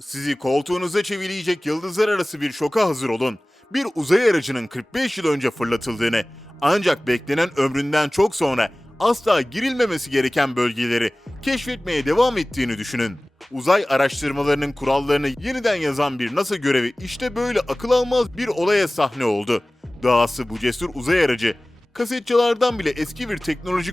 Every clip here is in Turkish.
Sizi koltuğunuza çevireyecek yıldızlar arası bir şoka hazır olun. Bir uzay aracının 45 yıl önce fırlatıldığını, ancak beklenen ömründen çok sonra asla girilmemesi gereken bölgeleri keşfetmeye devam ettiğini düşünün. Uzay araştırmalarının kurallarını yeniden yazan bir NASA görevi işte böyle akıl almaz bir olaya sahne oldu. Dahası bu cesur uzay aracı kasetçalardan bile eski bir teknoloji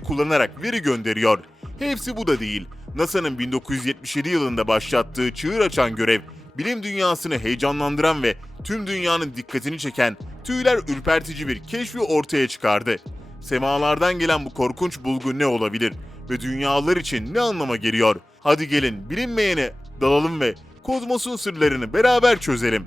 kullanarak veri gönderiyor. Hepsi bu da değil. NASA'nın 1977 yılında başlattığı çığır açan görev, bilim dünyasını heyecanlandıran ve tüm dünyanın dikkatini çeken, tüyler ürpertici bir keşfi ortaya çıkardı. Semalardan gelen bu korkunç bulgu ne olabilir ve dünyalar için ne anlama geliyor? Hadi gelin bilinmeyene dalalım ve kozmosun sırlarını beraber çözelim.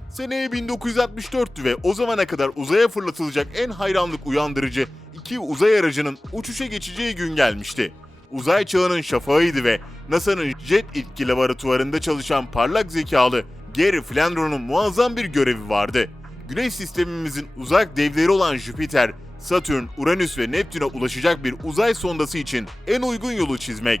Seneye 1964'tü ve o zamana kadar uzaya fırlatılacak en hayranlık uyandırıcı iki uzay aracının uçuşa geçeceği gün gelmişti. Uzay çağının şafağıydı ve NASA'nın Jet İlki laboratuvarında çalışan parlak zekalı Gary Flandron'un muazzam bir görevi vardı. Güneş sistemimizin uzak devleri olan Jüpiter, Satürn, Uranüs ve Neptün'e ulaşacak bir uzay sondası için en uygun yolu çizmek.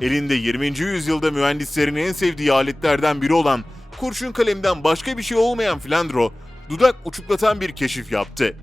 Elinde 20. yüzyılda mühendislerin en sevdiği aletlerden biri olan kurşun kalemden başka bir şey olmayan Flandro, dudak uçuklatan bir keşif yaptı.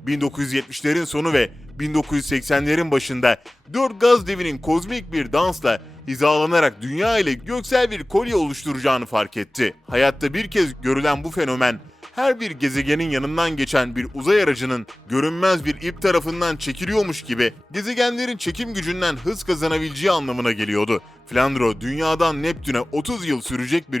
1970'lerin sonu ve 1980'lerin başında dört gaz devinin kozmik bir dansla hizalanarak dünya ile göksel bir kolye oluşturacağını fark etti. Hayatta bir kez görülen bu fenomen her bir gezegenin yanından geçen bir uzay aracının görünmez bir ip tarafından çekiliyormuş gibi gezegenlerin çekim gücünden hız kazanabileceği anlamına geliyordu. Flandro dünyadan Neptün'e 30 yıl sürecek bir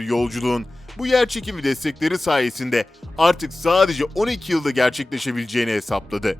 yolculuğun bu yer çekimi destekleri sayesinde artık sadece 12 yılda gerçekleşebileceğini hesapladı.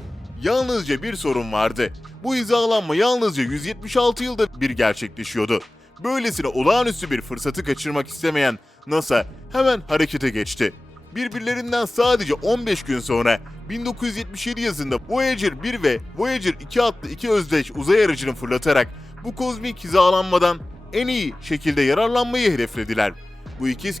Yalnızca bir sorun vardı. Bu hizalanma yalnızca 176 yılda bir gerçekleşiyordu. Böylesine olağanüstü bir fırsatı kaçırmak istemeyen NASA hemen harekete geçti. Birbirlerinden sadece 15 gün sonra 1977 yazında Voyager 1 ve Voyager 2 adlı iki özdeş uzay aracını fırlatarak bu kozmik hizalanmadan en iyi şekilde yararlanmayı hedeflediler. Bu ikiz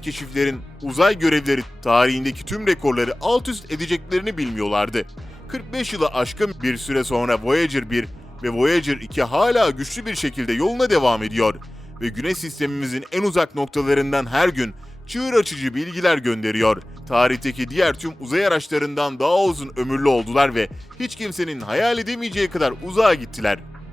keşiflerin uzay görevleri tarihindeki tüm rekorları alt üst edeceklerini bilmiyorlardı. 45 yılı aşkın bir süre sonra Voyager 1 ve Voyager 2 hala güçlü bir şekilde yoluna devam ediyor ve Güneş sistemimizin en uzak noktalarından her gün çığır açıcı bilgiler gönderiyor. Tarihteki diğer tüm uzay araçlarından daha uzun ömürlü oldular ve hiç kimsenin hayal edemeyeceği kadar uzağa gittiler.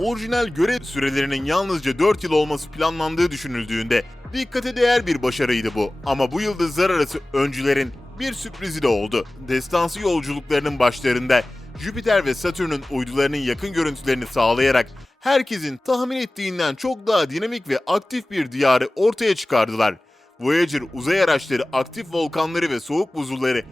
Orijinal görev sürelerinin yalnızca 4 yıl olması planlandığı düşünüldüğünde dikkate değer bir başarıydı bu. Ama bu yıldızlar arası öncülerin bir sürprizi de oldu. Destansı yolculuklarının başlarında Jüpiter ve Satürn'ün uydularının yakın görüntülerini sağlayarak herkesin tahmin ettiğinden çok daha dinamik ve aktif bir diyarı ortaya çıkardılar. Voyager uzay araçları aktif volkanları ve soğuk buzulları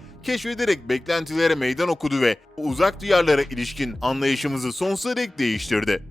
keşfederek beklentilere meydan okudu ve uzak diyarlara ilişkin anlayışımızı sonsuza dek değiştirdi.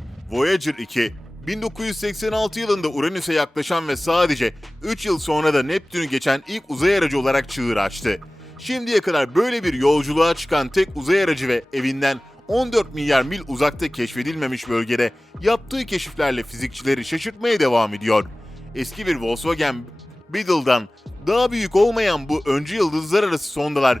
Voyager 2, 1986 yılında Uranüs'e yaklaşan ve sadece 3 yıl sonra da Neptün'ü geçen ilk uzay aracı olarak çığır açtı. Şimdiye kadar böyle bir yolculuğa çıkan tek uzay aracı ve evinden 14 milyar mil uzakta keşfedilmemiş bölgede yaptığı keşiflerle fizikçileri şaşırtmaya devam ediyor. Eski bir Volkswagen Beetle'dan daha büyük olmayan bu öncü yıldızlar arası sondalar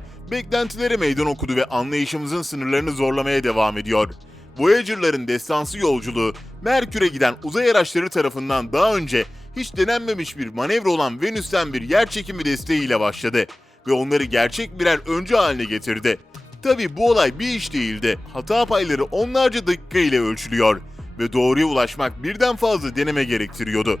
beklentilere meydan okudu ve anlayışımızın sınırlarını zorlamaya devam ediyor. Voyager'ların destansı yolculuğu Merkür'e giden uzay araçları tarafından daha önce hiç denenmemiş bir manevra olan Venüs'ten bir yer çekimi desteğiyle başladı ve onları gerçek birer öncü haline getirdi. Tabi bu olay bir iş değildi. Hata payları onlarca dakika ile ölçülüyor ve doğruya ulaşmak birden fazla deneme gerektiriyordu.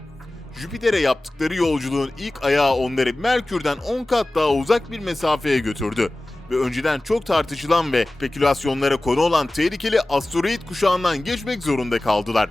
Jüpiter'e yaptıkları yolculuğun ilk ayağı onları Merkür'den 10 kat daha uzak bir mesafeye götürdü ve önceden çok tartışılan ve spekülasyonlara konu olan tehlikeli asteroid kuşağından geçmek zorunda kaldılar.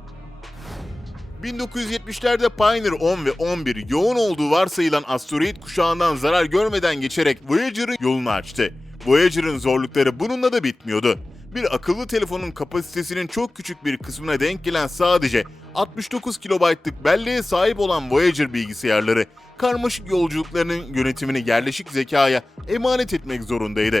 1970'lerde Pioneer 10 ve 11 yoğun olduğu varsayılan asteroid kuşağından zarar görmeden geçerek Voyager'ın yolunu açtı. Voyager'ın zorlukları bununla da bitmiyordu. Bir akıllı telefonun kapasitesinin çok küçük bir kısmına denk gelen sadece 69 kilobaytlık belleğe sahip olan Voyager bilgisayarları karmaşık yolculuklarının yönetimini yerleşik zekaya emanet etmek zorundaydı.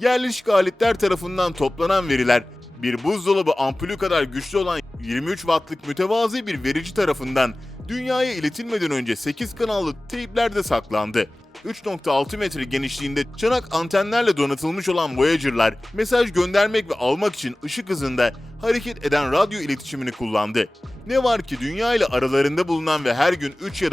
Yerleşik aletler tarafından toplanan veriler bir buzdolabı ampulü kadar güçlü olan 23 wattlık mütevazi bir verici tarafından dünyaya iletilmeden önce 8 kanallı teyplerde saklandı. 3.6 metre genişliğinde çanak antenlerle donatılmış olan Voyager'lar mesaj göndermek ve almak için ışık hızında hareket eden radyo iletişimini kullandı. Ne var ki dünya ile aralarında bulunan ve her gün 3 ya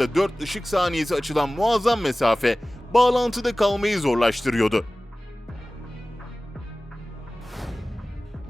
da 4 ışık saniyesi açılan muazzam mesafe bağlantıda kalmayı zorlaştırıyordu.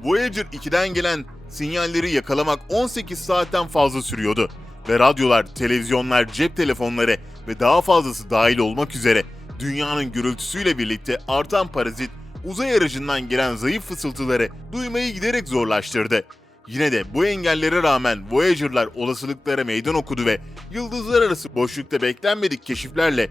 Voyager 2'den gelen sinyalleri yakalamak 18 saatten fazla sürüyordu ve radyolar, televizyonlar, cep telefonları ve daha fazlası dahil olmak üzere dünyanın gürültüsüyle birlikte artan parazit uzay aracından gelen zayıf fısıltıları duymayı giderek zorlaştırdı. Yine de bu engellere rağmen Voyager'lar olasılıklara meydan okudu ve yıldızlar arası boşlukta beklenmedik keşiflerle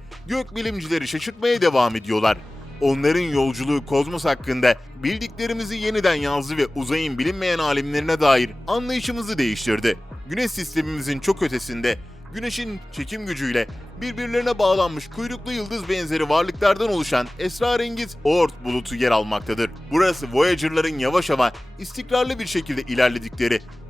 gökbilimcileri şaşırtmaya devam ediyorlar. Onların yolculuğu kozmos hakkında bildiklerimizi yeniden yazdı ve uzayın bilinmeyen alemlerine dair anlayışımızı değiştirdi. Güneş sistemimizin çok ötesinde Güneşin çekim gücüyle birbirlerine bağlanmış kuyruklu yıldız benzeri varlıklardan oluşan esrarengiz Oort bulutu yer almaktadır. Burası Voyager'ların yavaş ama istikrarlı bir şekilde ilerledikleri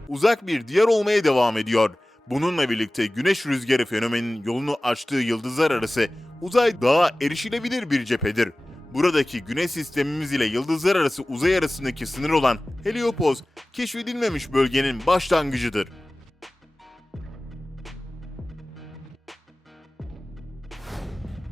uzak bir diyar olmaya devam ediyor. Bununla birlikte güneş rüzgarı fenomeninin yolunu açtığı yıldızlar arası uzay daha erişilebilir bir cephedir. Buradaki güneş sistemimiz ile yıldızlar arası uzay arasındaki sınır olan Heliopos, keşfedilmemiş bölgenin başlangıcıdır.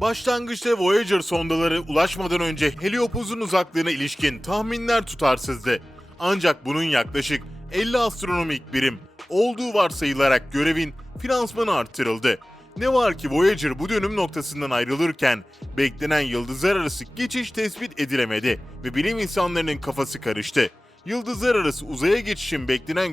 Başlangıçta Voyager sondaları ulaşmadan önce Heliopos'un uzaklığına ilişkin tahminler tutarsızdı. Ancak bunun yaklaşık 50 astronomik birim olduğu varsayılarak görevin finansmanı arttırıldı. Ne var ki Voyager bu dönüm noktasından ayrılırken beklenen yıldızlar arası geçiş tespit edilemedi ve bilim insanlarının kafası karıştı. Yıldızlar arası uzaya geçişin beklenen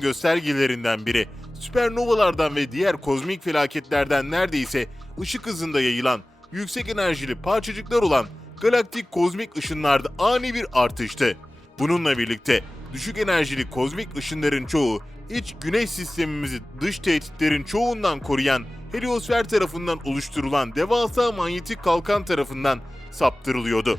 göstergelerinden biri süpernovalardan ve diğer kozmik felaketlerden neredeyse ışık hızında yayılan yüksek enerjili parçacıklar olan galaktik kozmik ışınlarda ani bir artıştı. Bununla birlikte düşük enerjili kozmik ışınların çoğu iç güneş sistemimizi dış tehditlerin çoğundan koruyan heliosfer tarafından oluşturulan devasa manyetik kalkan tarafından saptırılıyordu.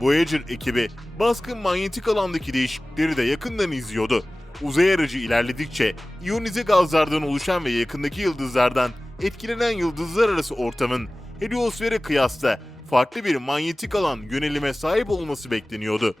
Voyager ekibi baskın manyetik alandaki değişiklikleri de yakından izliyordu. Uzay aracı ilerledikçe iyonize gazlardan oluşan ve yakındaki yıldızlardan etkilenen yıldızlar arası ortamın heliosfere kıyasla farklı bir manyetik alan yönelime sahip olması bekleniyordu.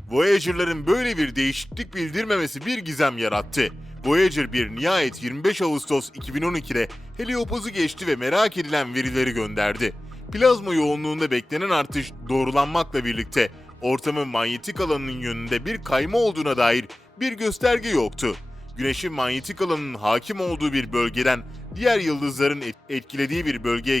Voyager'ların böyle bir değişiklik bildirmemesi bir gizem yarattı. Voyager 1 nihayet 25 Ağustos 2012'de Heliopoz'u geçti ve merak edilen verileri gönderdi. Plazma yoğunluğunda beklenen artış doğrulanmakla birlikte ortamın manyetik alanının yönünde bir kayma olduğuna dair bir gösterge yoktu. Güneşin manyetik alanının hakim olduğu bir bölgeden diğer yıldızların et- etkilediği bir bölgeye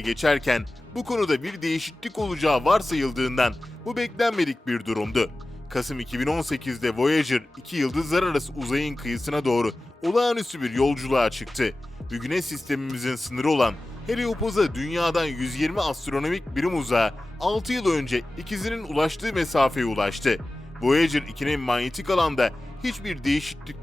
geçerken bu konuda bir değişiklik olacağı varsayıldığından bu beklenmedik bir durumdu. Kasım 2018'de Voyager 2 yıldızlar arası uzayın kıyısına doğru olağanüstü bir yolculuğa çıktı ve güneş sistemimizin sınırı olan Heliopoz'a dünyadan 120 astronomik birim uzağa 6 yıl önce ikizinin ulaştığı mesafeye ulaştı. Voyager 2'nin manyetik alanda hiçbir değişiklik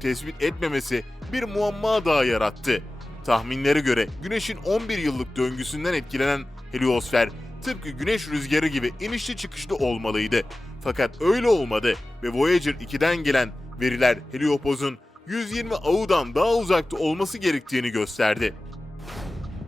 tespit etmemesi bir muamma daha yarattı. Tahminlere göre Güneş'in 11 yıllık döngüsünden etkilenen heliosfer tıpkı Güneş rüzgarı gibi inişli çıkışlı olmalıydı. Fakat öyle olmadı ve Voyager 2'den gelen veriler Heliopoz'un 120 Au'dan daha uzakta olması gerektiğini gösterdi.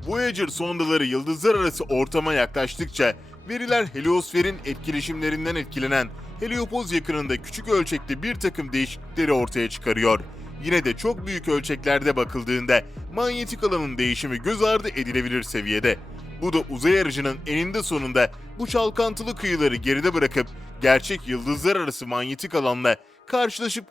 Voyager sondaları yıldızlar arası ortama yaklaştıkça veriler heliosferin etkileşimlerinden etkilenen Heliopoz yakınında küçük ölçekli bir takım değişiklikleri ortaya çıkarıyor. Yine de çok büyük ölçeklerde bakıldığında manyetik alanın değişimi göz ardı edilebilir seviyede. Bu da uzay aracının eninde sonunda bu çalkantılı kıyıları geride bırakıp gerçek yıldızlar arası manyetik alanla karşılaşıp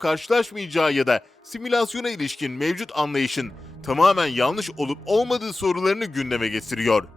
karşılaşmayacağı ya da simülasyona ilişkin mevcut anlayışın tamamen yanlış olup olmadığı sorularını gündeme getiriyor.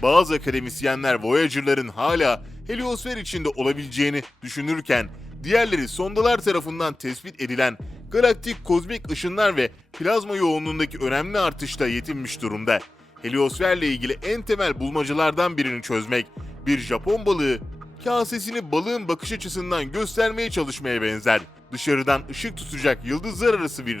Bazı akademisyenler Voyager'ların hala heliosfer içinde olabileceğini düşünürken, diğerleri sondalar tarafından tespit edilen galaktik kozmik ışınlar ve plazma yoğunluğundaki önemli artışla yetinmiş durumda. Heliosferle ilgili en temel bulmacalardan birini çözmek, bir Japon balığı kasesini balığın bakış açısından göstermeye çalışmaya benzer. Dışarıdan ışık tutacak yıldızlar arası bir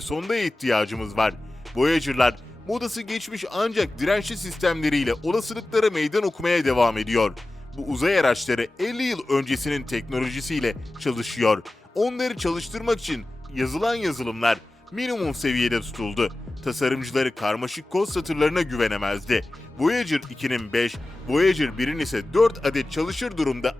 sondaya ihtiyacımız var. Voyager'lar modası geçmiş ancak dirençli sistemleriyle olasılıklara meydan okumaya devam ediyor. Bu uzay araçları 50 yıl öncesinin teknolojisiyle çalışıyor. Onları çalıştırmak için yazılan yazılımlar minimum seviyede tutuldu. tasarımcıları karmaşık kod satırlarına güvenemezdi. Voyager 2'nin 5, Voyager 1'in ise 4 adet çalışır durumda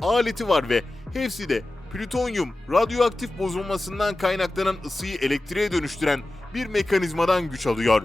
aleti var ve hepsi de plütonyum radyoaktif bozulmasından kaynaklanan ısıyı elektriğe dönüştüren bir mekanizmadan güç alıyor.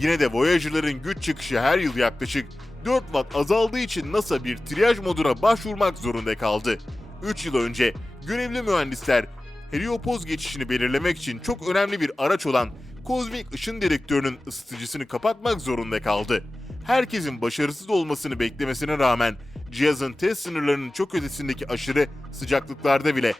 Yine de Voyager'ların güç çıkışı her yıl yaklaşık 4 watt azaldığı için NASA bir triyaj moduna başvurmak zorunda kaldı. 3 yıl önce görevli mühendisler heliopoz geçişini belirlemek için çok önemli bir araç olan kozmik ışın direktörünün ısıtıcısını kapatmak zorunda kaldı. Herkesin başarısız olmasını beklemesine rağmen cihazın test sınırlarının çok ötesindeki aşırı sıcaklıklarda bile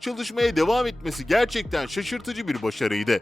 çalışmaya devam etmesi gerçekten şaşırtıcı bir başarıydı.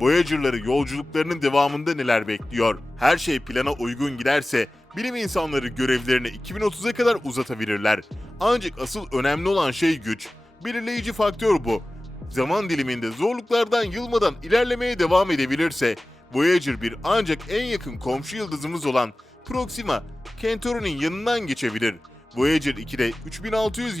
Voyager'ları yolculuklarının devamında neler bekliyor? Her şey plana uygun giderse bilim insanları görevlerini 2030'a kadar uzatabilirler. Ancak asıl önemli olan şey güç. Belirleyici faktör bu. Zaman diliminde zorluklardan yılmadan ilerlemeye devam edebilirse Voyager 1 ancak en yakın komşu yıldızımız olan Proxima Centauri'nin yanından geçebilir. Voyager 2'de 3600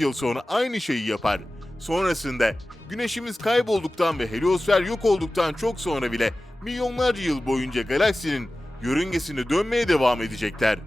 yıl sonra aynı şeyi yapar. Sonrasında güneşimiz kaybolduktan ve heliosfer yok olduktan çok sonra bile milyonlarca yıl boyunca galaksinin yörüngesinde dönmeye devam edecekler.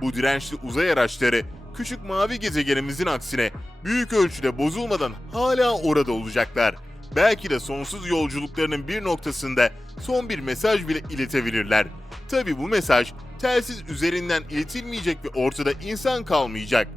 Bu dirençli uzay araçları küçük mavi gezegenimizin aksine büyük ölçüde bozulmadan hala orada olacaklar. Belki de sonsuz yolculuklarının bir noktasında son bir mesaj bile iletebilirler. Tabi bu mesaj telsiz üzerinden iletilmeyecek ve ortada insan kalmayacak.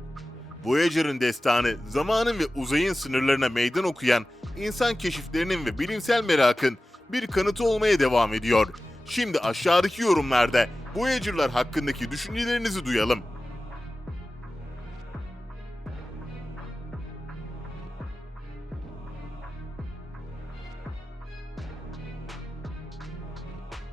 Voyager'ın destanı, zamanın ve uzayın sınırlarına meydan okuyan insan keşiflerinin ve bilimsel merakın bir kanıtı olmaya devam ediyor. Şimdi aşağıdaki yorumlarda Voyager'lar hakkındaki düşüncelerinizi duyalım.